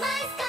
my sky.